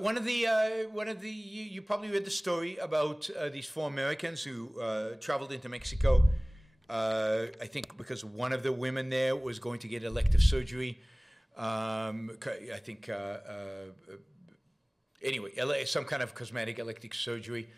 One of the uh, one of the you, you, probably read the story about uh, these four Americans who uh, traveled into Mexico. Uh, I think because one of the women there was going to get elective surgery. Um, I think uh, uh, anyway, some kind of cosmetic elective surgery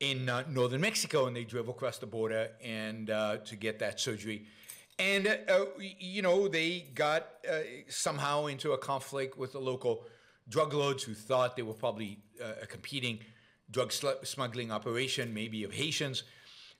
in northern Mexico, and they drove across the border and to get that surgery. And you know they got somehow into a conflict with the local drug lords who thought they were probably uh, a competing drug smuggling operation, maybe of Haitians,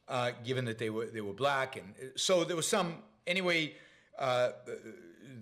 uh, given that they were they were black, and uh, so there was some anyway. Uh,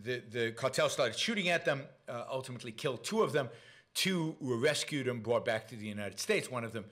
the the cartel started shooting at them. Uh, ultimately, killed two of them. Two were rescued and brought back to the United States. One of them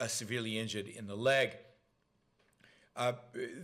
uh, severely injured in the leg.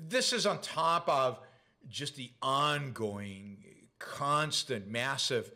this is on top of just the ongoing, constant, massive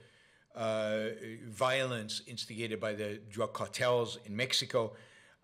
uh, violence instigated by the drug cartels in Mexico,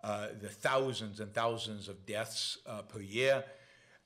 uh, the thousands and thousands of deaths uh, per year.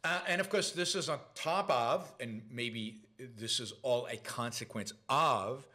Uh, and of course, this is on top of, and maybe this is all a consequence of,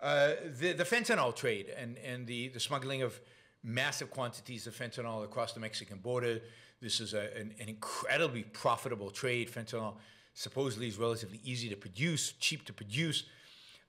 uh, the, the fentanyl trade and, and the, the smuggling of massive quantities of fentanyl across the Mexican border. This is a, an, an, incredibly profitable trade. Fentanyl supposedly is relatively easy to produce, cheap to produce,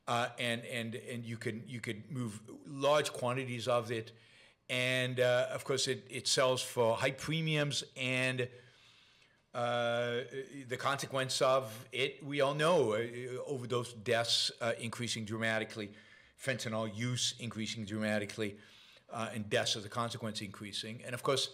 uh, and and and you can you could move large quantities of it, and uh, of course it it sells for high premiums and. Uh, the consequence of it, we all know, uh, overdose deaths uh, increasing dramatically, fentanyl use increasing dramatically, uh, and deaths as a consequence increasing. And of course,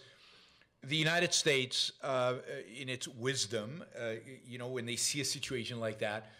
the United States, in its wisdom, you know, when they see a situation like that,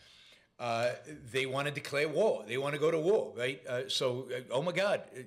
uh, they want to declare war. They want to go to war, right? Uh, so, uh, oh my God, uh,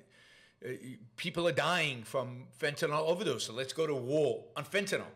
uh, people are dying from fentanyl overdose. So let's go to war on fentanyl.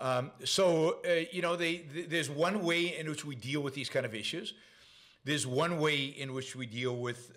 Um, so, you know, they, th- there's one way in which we deal with these kind of issues. There's one way in which we deal with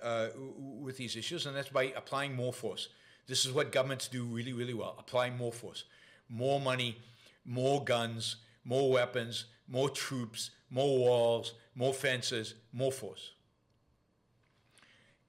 with these issues, and that's by applying more force. This is what governments do really, really well: applying more force, more money, more guns, more weapons, more troops, more walls, more fences, more force.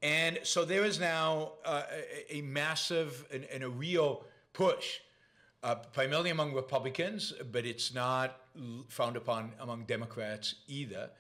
And so there is now uh, a, massive and, and, a real push, uh, primarily among Republicans, but it's not frowned upon among Democrats either.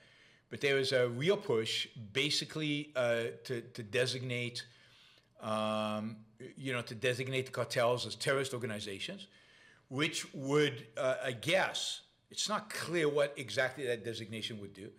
But there is a real push, basically, uh, to, to designate, um, you know, to designate the cartels as terrorist organizations, which would, uh, I guess, it's not clear what exactly that designation would do,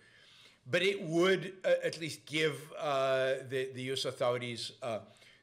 but it would uh, at least give uh, the, the U.S. authorities uh,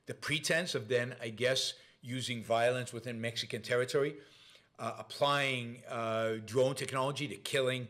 the pretense of then, I guess, using violence within Mexican territory, uh, applying uh, drone technology to killing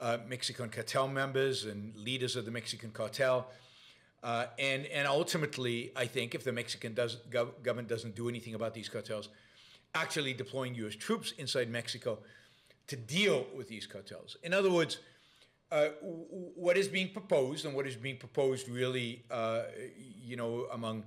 uh, Mexican cartel members and leaders of the Mexican cartel. and, and ultimately, I think if the Mexican does, gov- government doesn't do anything about these cartels, actually deploying U.S. troops inside Mexico to deal with these cartels. In other words, uh, what is being proposed and what is being proposed really, uh, you know, among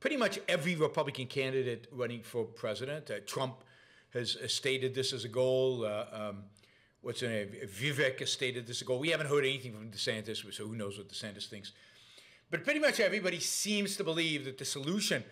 pretty much every Republican candidate running for president. Uh, Trump has, stated this as a goal. Uh, um, what's in it? Vivek has stated this a goal. We haven't heard anything from DeSantis, so who knows what DeSantis thinks. But pretty much everybody seems to believe that the solution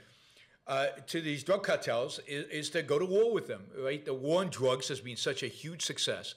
uh, to these drug cartels is, is, to go to war with them, right? The war on drugs has been such a huge success.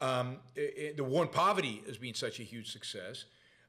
Um, it, the war on poverty has been such a huge success.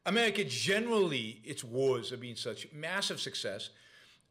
America generally, its wars have been such massive success.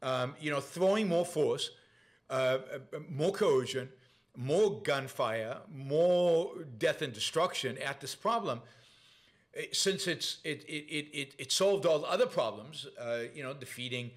Um, you know, throwing more force, uh, uh more coercion, more gunfire, more death and destruction at this problem. Since it's it it it it, solved all the other problems, uh, you know, defeating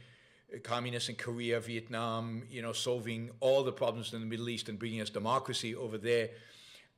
communists in Korea, Vietnam, you know, solving all the problems in the Middle East and bringing us democracy over there.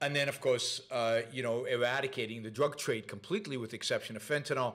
And then, of course, uh, you know, eradicating the drug trade completely, with the exception of fentanyl,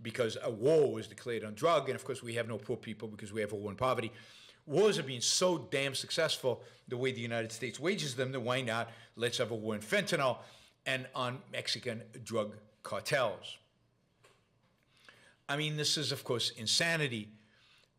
because a war was declared on drug. And of course, we have no poor people because we have a war on poverty. Wars have been so damn successful the way the United States wages them, then why not? Let's have a war on fentanyl and on Mexican drug cartels. I mean, this is, of course, insanity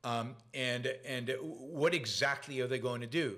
um, and and what exactly are they going to do?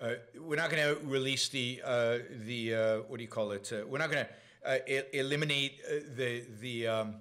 Uh, we're not going to release the uh, the uh, what do you call it? Uh, we're not going to uh, eliminate uh, the the um,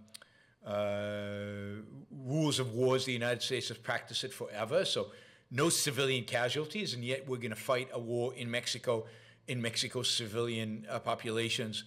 rules of wars. The United States has practiced it forever, so no civilian casualties, and yet we're going to fight a war in Mexico, in Mexico's civilian populations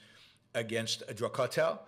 against a drug cartel.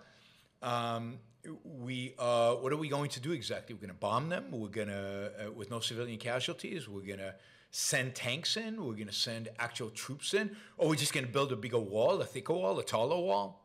Um, we uh, what are we going to do exactly? We're going to bomb them. We're going to, uh, with no civilian casualties, we're going to send tanks in. We're going to send actual troops in, or we're just going to build a bigger wall, a thicker wall, a taller wall.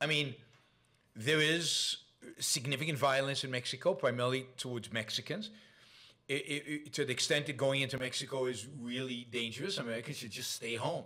I mean, there is significant violence in Mexico, primarily towards Mexicans. It, it, it, to the extent that going into Mexico is really dangerous, Americans should just stay home.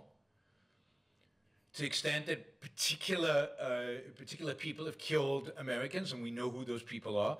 To the extent that particular uh, particular people have killed Americans, and we know who those people are,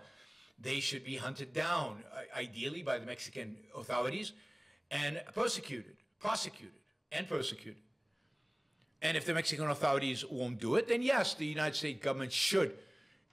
they should be hunted down, uh, ideally by the Mexican authorities, and persecuted, prosecuted, and persecuted. And if the Mexican authorities won't do it, then yes, the United States government should,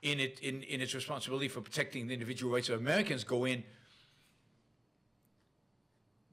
in, it, in, in its responsibility for protecting the individual rights of Americans, go in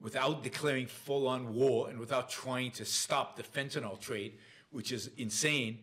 without declaring full on war and without trying to stop the fentanyl trade, which is insane.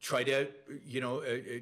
Try to, you know, uh, uh,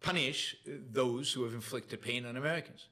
punish those who have inflicted pain on Americans.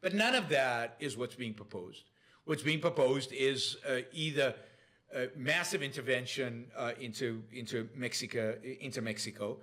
But none of that is what's being proposed. What's being proposed is uh, either massive intervention uh, into into Mexico into Mexico,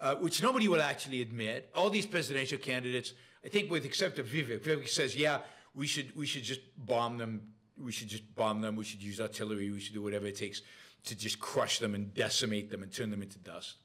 uh, which nobody will actually admit. All these presidential candidates, I think, with except of Vivek, Vivek says, "Yeah, we should we should just bomb them. We should just bomb them. We should use artillery. We should do whatever it takes to just crush them and decimate them and turn them into dust."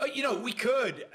Uh, you know, we could,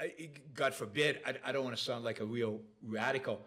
God forbid, I, I don't want to sound like a real radical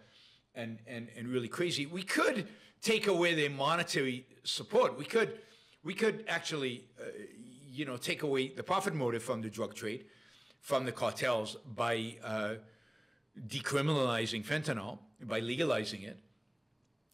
and, and, and really crazy. We could take away their monetary support. We could, we could actually, uh, you know, take away the profit motive from the drug trade, from the cartels by uh, decriminalizing fentanyl, by legalizing it.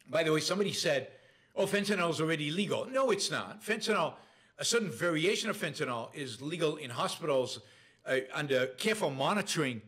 By the way, somebody said, oh, fentanyl is already legal. No, it's not. Fentanyl, a certain variation of fentanyl is legal in hospitals uh, under careful monitoring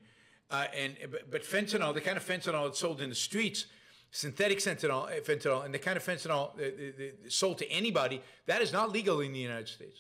uh, and but fentanyl, the kind of fentanyl that's sold in the streets, synthetic fentanyl, uh, fentanyl, and the kind of fentanyl uh, sold to anybody, that is not legal in the United States.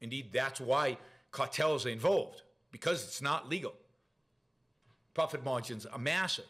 Indeed, that's why cartels are involved because it's not legal. Profit margins are massive.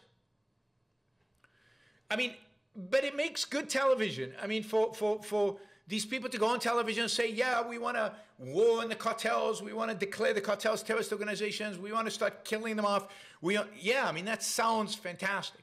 I mean, but it makes good television. I mean, for for for these people to go on television and say, yeah, we want to war on the cartels. We want to declare the cartels terrorist organizations. We want to start killing them off. We, yeah, I mean, that sounds fantastic.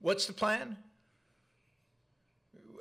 What's the plan?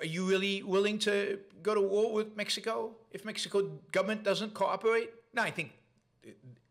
Are you really willing to go to war with Mexico if Mexico government doesn't cooperate? No, I think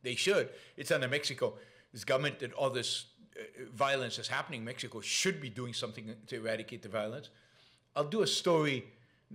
they should. It's under Mexico. This government that all this violence is happening. in Mexico should be doing something to eradicate the violence. I'll do a story,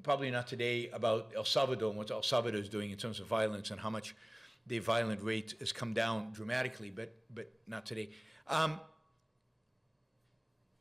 probably not today, about El Salvador and what El Salvador is doing in terms of violence and how much the violent rate has come down dramatically, but but not today. Um,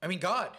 I mean, God.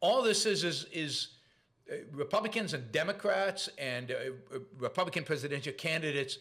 All this is is is uh, Republicans and Democrats and uh, uh, Republican presidential candidates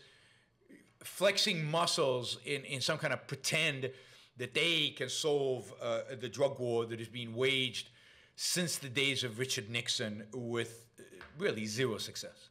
flexing muscles in, in some kind of pretend that they can solve uh, the drug war that is being waged since the days of Richard Nixon with uh, really zero success.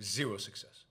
Zero success.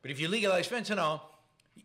But if you legalize fentanyl,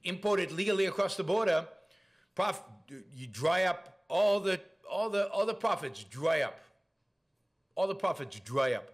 import it legally across the border, prof, you dry up all the all the all the profits dry up. All the profits dry up.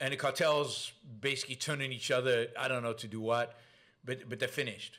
And the cartels basically turning each other, I don't know to do what, but but they're finished.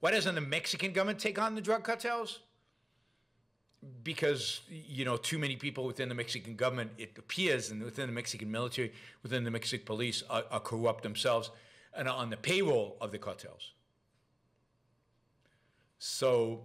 Why doesn't the Mexican government take on the drug cartels? because you know too many people within the Mexican government, it appears, and within the Mexican military, within the Mexican police, are, are corrupt themselves and are on the payroll of the cartels. So,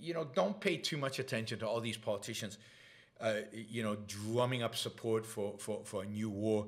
you know, don't pay too much attention to all these politicians, uh, you know, drumming up support for for, for a new war.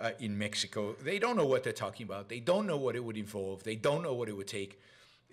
Uh, in Mexico, they don't know what they're talking about. They don't know what it would involve. They don't know what it would take,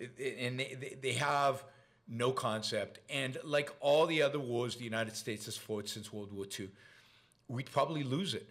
and they, they have no concept. And like all the other wars the United States has fought since World War II, we'd probably lose it.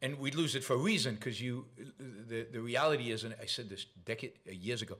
And we'd lose it for a reason, because you, the, the reality is, and I said this decade, uh, years ago,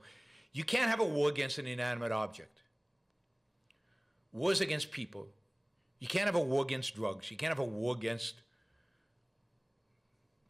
you can't have a war against an inanimate object. Wars against people. You can't have a war against drugs. You can't have a war against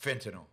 fentanyl.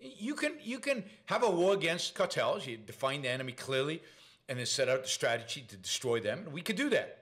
You can you can have a war against cartels. You define the enemy clearly, and then set out the strategy to destroy them. We could do that,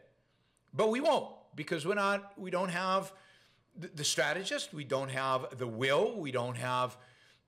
but we won't because we're not. We don't have the, strategist. We don't have the will. We don't have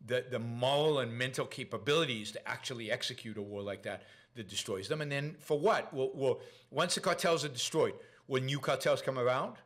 the the moral and mental capabilities to actually execute a war like that that destroys them. And then for what? Well, well once the cartels are destroyed, will new cartels come around?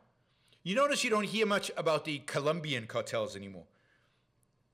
You notice you don't hear much about the Colombian cartels anymore.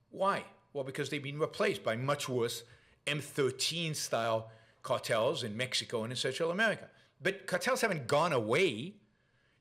Why? Well, because they've been replaced by much worse M13 style cartels in Mexico and in Central America. But cartels haven't gone away.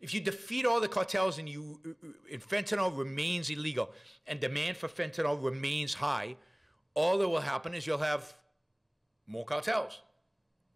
If you defeat all the cartels and you uh, uh, and fentanyl remains illegal and demand for fentanyl remains high, all that will happen is you'll have more cartels,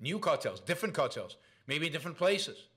new cartels, different cartels, maybe in different places.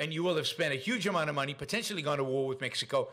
And you will have spent a huge amount of money, potentially gone to war with Mexico,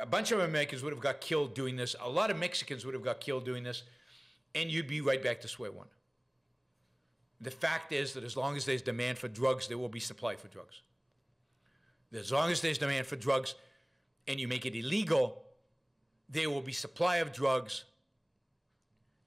a bunch of Americans would have got killed doing this. A lot of Mexicans would have got killed doing this, and you'd be right back to square one. The fact is that as long as there's demand for drugs, there will be supply for drugs. As long as there's demand for drugs and you make it illegal, there will be supply of drugs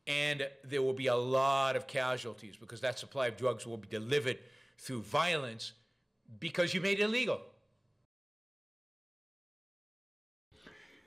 and there will be a lot of casualties because that supply of drugs will be delivered through violence because you made it illegal.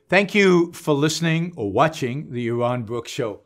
Thank you for listening or watching the Yaron Brooks Show.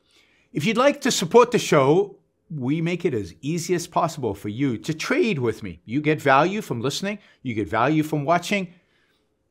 If you'd like to support the show, we make it as easy as possible for you to trade with me. You get value from listening, you get value from watching.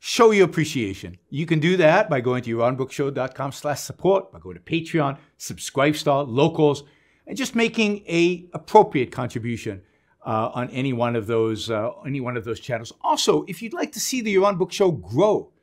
Show your appreciation. You can do that by going to yaronbrookshow.com slash support, by going to Patreon, Subscribestar, Locals, and just making a appropriate contribution uh, on any one of those uh, any one of those channels. Also, if you'd like to see the Yaron Brook Show grow,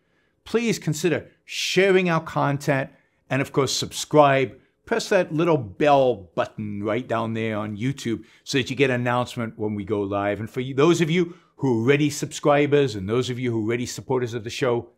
please consider sharing our content and, of course, subscribe. Press that little bell button right down there on YouTube so that you get an announcement when we go live. And for you, those of you who are already subscribers and those of you who are already supporters of the show,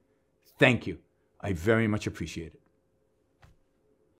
thank you. I very much appreciate it.